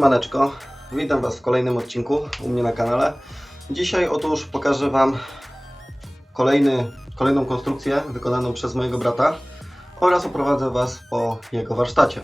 Siemaneczko, witam Was w kolejnym odcinku u mnie na kanale. Dzisiaj otóż pokażę Wam kolejny, kolejną konstrukcję wykonaną przez mojego brata oraz oprowadzę Was po jego warsztacie.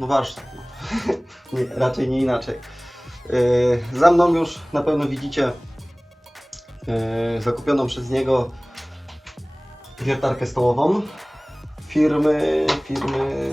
No warsztat, no. nie, raczej nie inaczej. Yy, za mną już na pewno widzicie yy, zakupioną przez niego wiertarkę stołową firmy, firmy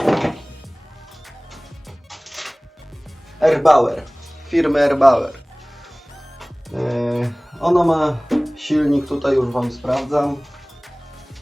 Erbauer, firmy Erbauer. Yy, ona ma silnik, tutaj już Wam sprawdzam.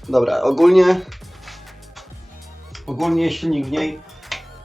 Dobra, ogólnie ogólnie silnik w niej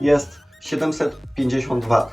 jest 750 W.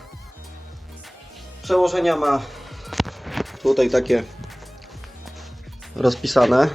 Przełożenia ma tutaj takie rozpisane.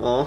O.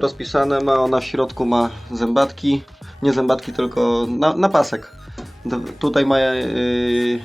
Rozpisane ma ona w środku ma zębatki, nie zębatki tylko na, na pasek. D- tutaj ma yy,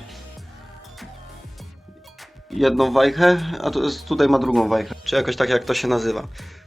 jedną wajchę, a tu, tutaj ma drugą wajchę, czy jakoś tak jak to się nazywa.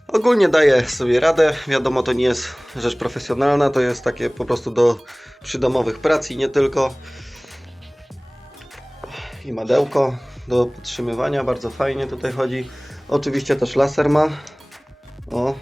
Ogólnie daje sobie radę, wiadomo to nie jest rzecz profesjonalna, to jest takie po prostu do przydomowych prac i nie tylko. I madełko do podtrzymywania, bardzo fajnie tutaj chodzi. Oczywiście też laser ma. O,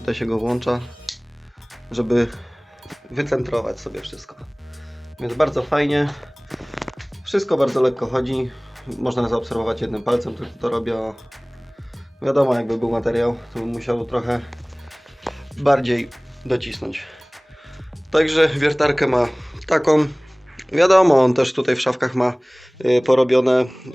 tutaj się go włącza, żeby wycentrować sobie wszystko. Więc bardzo fajnie. Wszystko bardzo lekko chodzi. Można zaobserwować jednym palcem, tylko to robię. Wiadomo, jakby był materiał, to bym musiał trochę bardziej docisnąć. Także wiertarkę ma taką. Wiadomo, on też tutaj w szafkach ma y, porobione,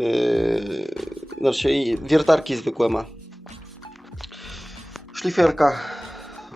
y, znaczy wiertarki zwykłe ma. Szlifierka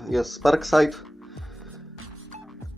jest Sparkside.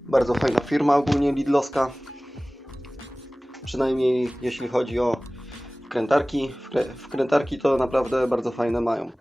Bardzo fajna firma ogólnie Lidlowska. Przynajmniej jeśli chodzi o wkrętarki. Wkrę- Wkrętarki to naprawdę bardzo fajne mają.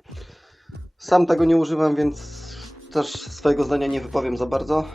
Sam tego nie używam, więc też swojego zdania nie wypowiem za bardzo.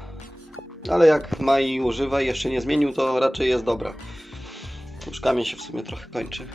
Ale jak ma i używa i jeszcze nie zmienił, to raczej jest dobra. Już kamień się w sumie trochę kończy.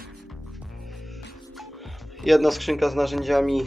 Jedna skrzynka z narzędziami.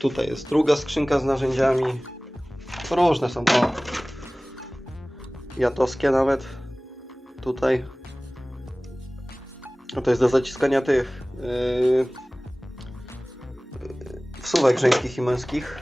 Tutaj jest druga skrzynka z narzędziami. Różne są. O. Jatowskie nawet. Tutaj. A to jest do zaciskania tych yy, wsówek żeńskich i męskich.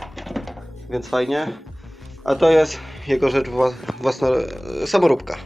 Więc fajnie. A to jest jego rzecz wła- własna e, samoróbka.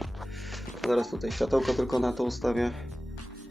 Zaraz tutaj światełko tylko na to ustawię.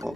O.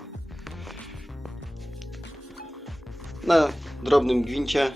Na drobnym gwincie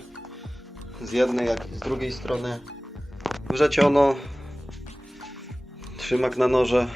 z jednej jak i z drugiej strony. Wrzeciono trzymak na noże.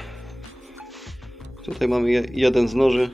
Tutaj mamy je, jeden z noży.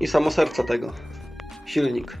I samo serce tego. Silnik.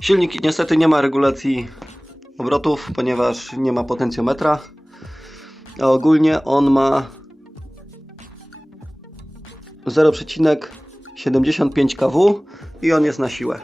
Silnik niestety nie ma regulacji obrotów ponieważ nie ma potencjometra. A ogólnie on ma 0,75 kW i on jest na siłę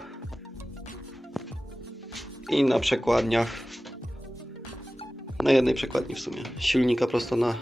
i na przekładniach. Na jednej przekładni w sumie. Silnika prosto na,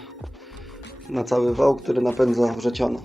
na cały wał, który napędza wrzeciono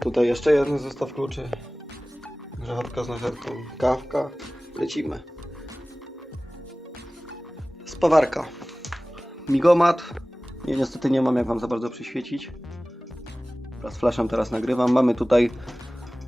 tutaj jeszcze jeden zestaw kluczy. Grzechotka z nacherką kawka. Lecimy. Spawarka. Migomat. Nie, niestety nie mam jak wam za bardzo przyświecić. Z flashem teraz nagrywam. Mamy tutaj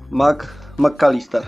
Mac McAllister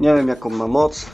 nie wiem jaką ma moc.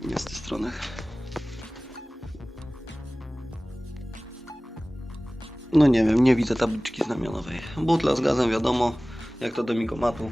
Nie z tej strony. No nie wiem, nie widzę tabliczki znamionowej. Butla z gazem wiadomo, jak to do migomatu.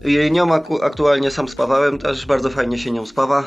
Jej nią aktualnie sam spawałem, też bardzo fajnie się nią spawa.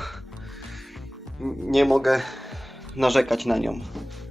Nie mogę narzekać na nią.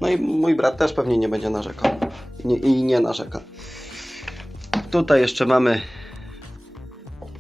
No i mój brat też pewnie nie będzie narzekał. Nie, I nie narzeka. Tutaj jeszcze mamy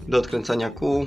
do odkręcania kół.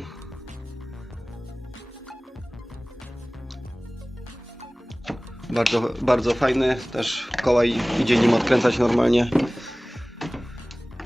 Bardzo, bardzo fajny, też koła idzie nim odkręcać normalnie.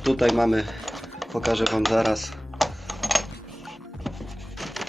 Tutaj mamy, pokażę Wam zaraz,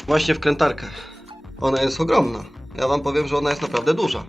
właśnie wkrętarkę. Ona jest ogromna. Ja Wam powiem, że ona jest naprawdę duża.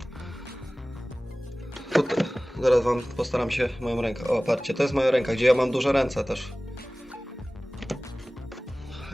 Zaraz wam postaram się moją rękę. O, patrzcie, to jest moja ręka, gdzie ja mam duże ręce też.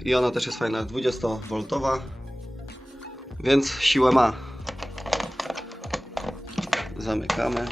I ona też jest fajna, 20V, więc siłę ma. Zamykamy.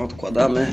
Odkładamy.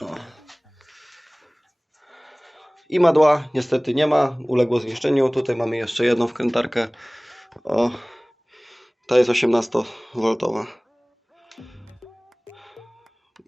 O. I madła niestety nie ma, uległo zniszczeniu. Tutaj mamy jeszcze jedną wkrętarkę. O, ta jest 18V.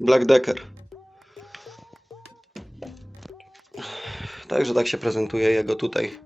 Black Decker. Także tak się prezentuje jego tutaj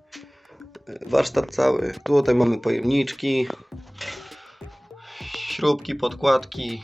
e, warsztat cały. Tutaj mamy pojemniczki, śrubki, podkładki.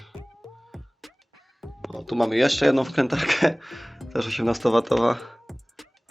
O, tu mamy jeszcze jedną wkrętarkę, też 18W.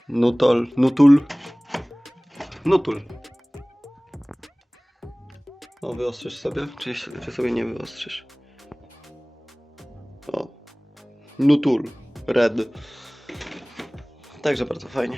Nutol, Nutul. Nutul. O, wyostrzysz sobie? Czy, czy sobie nie wyostrzysz? O. Nutul. Red. Także bardzo fajnie.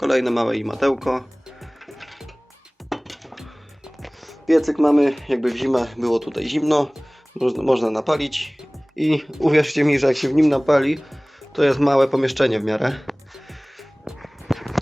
Kolejne małe imatełko. Piecyk mamy, jakby w zimę było tutaj zimno. Można, napalić. I uwierzcie mi, że jak się w nim napali, to jest małe pomieszczenie w miarę.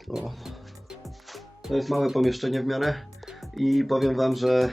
O. To jest małe pomieszczenie w miarę. I powiem wam, że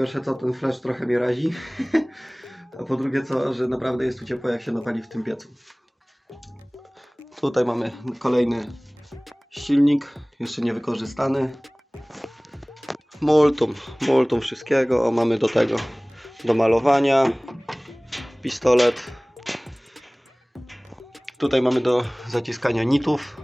pierwsze co ten flash trochę mnie razi. A po drugie co, że naprawdę jest tu ciepło jak się napali w tym piecu. Tutaj mamy kolejny silnik, jeszcze niewykorzystany. Multum, multum wszystkiego. O, mamy do tego, do malowania. Pistolet. Tutaj mamy do zaciskania nitów.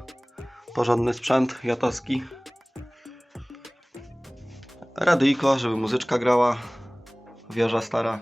Porządny sprzęt jatowski. Radyjko, żeby muzyczka grała. Wieża stara.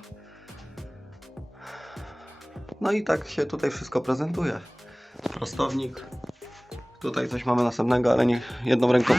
No i tak się tutaj wszystko prezentuje prostownik. Tutaj coś mamy następnego, ale nie, jedną ręką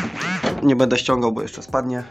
nie będę ściągał, bo jeszcze spadnie.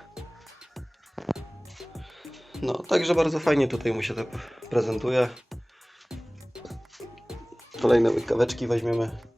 No, także bardzo fajnie tutaj mu się to prezentuje. Kolejne łykaweczki weźmiemy.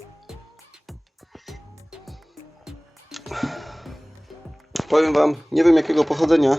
Powiem Wam, nie wiem jakiego pochodzenia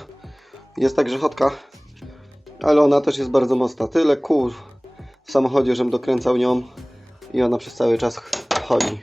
jest ta grzechotka, ale ona też jest bardzo mocna. Tyle kół w samochodzie, żebym dokręcał nią i ona przez cały czas chodzi.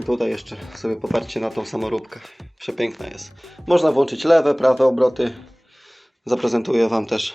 I tutaj jeszcze sobie popatrzcie na tą samoróbkę. Przepiękna jest. Można włączyć lewe, prawe obroty. Zaprezentuję Wam też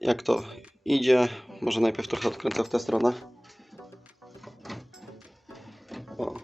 jak to idzie. Może najpierw trochę odkręcę w tę stronę. O.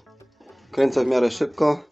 Kręcę w miarę szybko.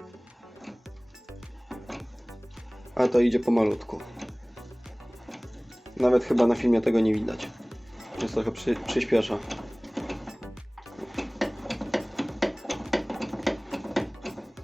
Ale to idzie pomalutku. Nawet chyba na filmie tego nie widać. Więc trochę przy, przyspiesza.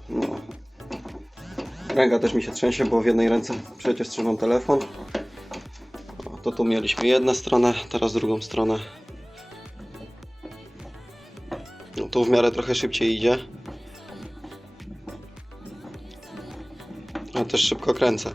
No. Ręka też mi się trzęsie, bo w jednej ręce przecież trzymam telefon. O, to tu mieliśmy jedną stronę, teraz drugą stronę. No tu w miarę trochę szybciej idzie. A też szybko kręcę.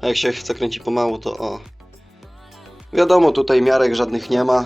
A jak się chce kręcić pomału, to o, Wiadomo, tutaj miarek żadnych nie ma.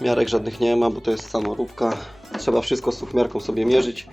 Miarek żadnych nie ma, bo to jest samoróbka. Trzeba wszystko z suchmiarką sobie mierzyć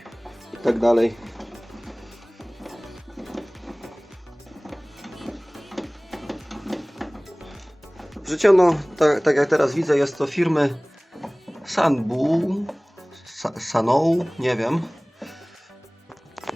i tak dalej. Wrzuciono, tak, tak jak teraz widzę, jest to firmy Sanbu, Sa Sanou, nie wiem.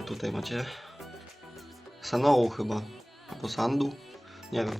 Tutaj macie Sanou chyba, albo Sandu, nie wiem.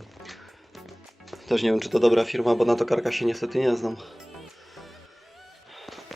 Też nie wiem, czy to dobra firma, bo na tokarkach się niestety nie znam.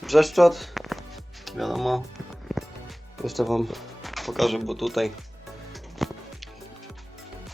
Brzeszczot. Wiadomo. Jeszcze Wam pokażę, bo tutaj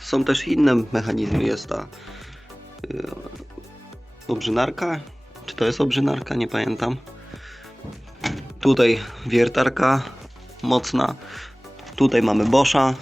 są też inne mechanizmy. Jest ta yy, obrzynarka. Czy to jest obrzynarka? Nie pamiętam. Tutaj wiertarka mocna. Tutaj mamy Boscha.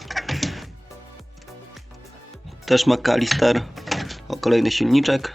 Też McAllister. O, kolejny silniczek.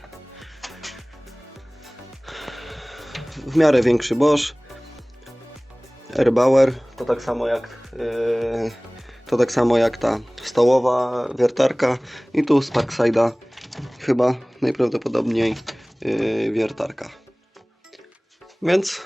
W miarę większy Bosch. Airbauer. To tak samo jak yy, to tak samo jak ta stołowa wiertarka. I tu z chyba najprawdopodobniej yy, wiertarka. Więc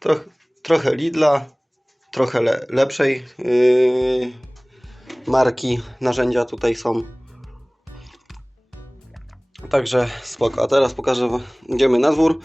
troch, trochę Lidla, trochę le, lepszej yy, marki narzędzia tutaj są. Także spoko. A teraz pokażę idziemy na dwór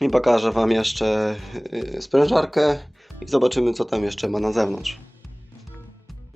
i pokażę Wam jeszcze yy, sprężarkę i zobaczymy co tam jeszcze ma na zewnątrz.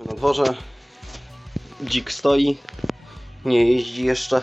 Na dworze dzik stoi, nie jeździ jeszcze,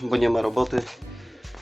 bo nie ma roboty.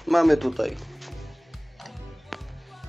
Mamy tutaj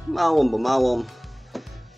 małą, bo małą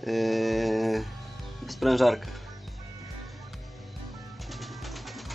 yy, sprężarkę.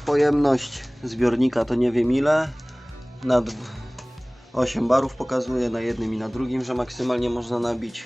Pojemność zbiornika to nie wiem ile. Na dw- 8 barów pokazuje na jednym i na drugim, że maksymalnie można nabić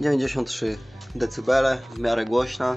93 decybele, w miarę głośna.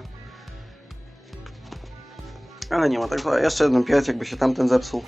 Ale nie ma tak. Jeszcze jeden piec, jakby się tamten zepsuł.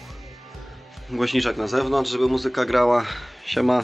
Głośniczek na zewnątrz, żeby muzyka grała. Siema.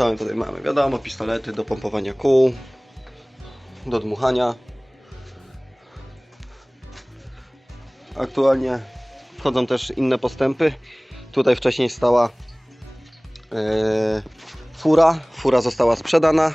Co my tutaj mamy? Wiadomo, pistolety do pompowania kół, do dmuchania. Aktualnie wchodzą też inne postępy. Tutaj wcześniej stała e, fura. Fura została sprzedana.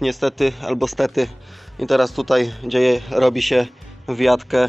Niestety albo stety. I teraz tutaj dzieje, robi się wiatkę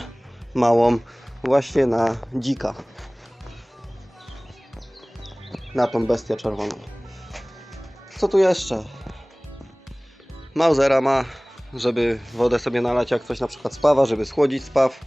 małą właśnie na dzika. Na tą bestię czerwoną. Co tu jeszcze? Mausera ma, żeby wodę sobie nalać, jak ktoś na przykład spawa, żeby schłodzić spaw,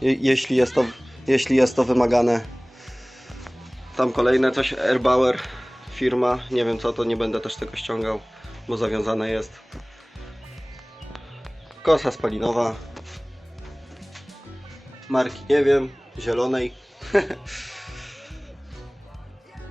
je, jeśli, jest to, jeśli jest to wymagane. Tam kolejne coś, Airbauer firma, nie wiem co to, nie będę też tego ściągał, bo zawiązane jest. Kosa spalinowa. Marki nie wiem, zielonej.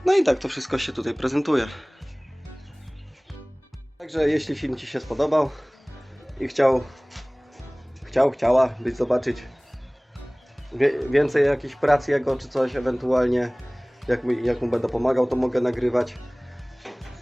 no i tak to wszystko się tutaj prezentuje. Także jeśli film Ci się spodobał i chciał, chciał, chciała byś zobaczyć więcej jakichś prac jego czy coś, ewentualnie jak, mi, jak mu będę pomagał, to mogę nagrywać.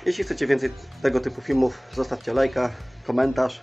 Jeśli chcecie więcej tego typu filmów, zostawcie lajka, komentarz.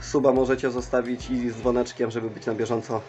Suba możecie zostawić i z dzwoneczkiem, żeby być na bieżąco.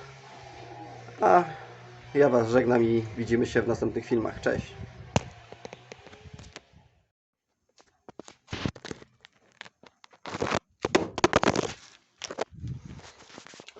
A ja Was żegnam i widzimy się w następnych filmach. Cześć!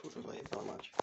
Kurwa jebana mać.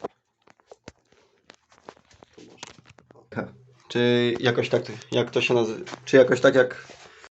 Tu może. Czy jakoś tak, jak to się nazywa? Czy jakoś tak jak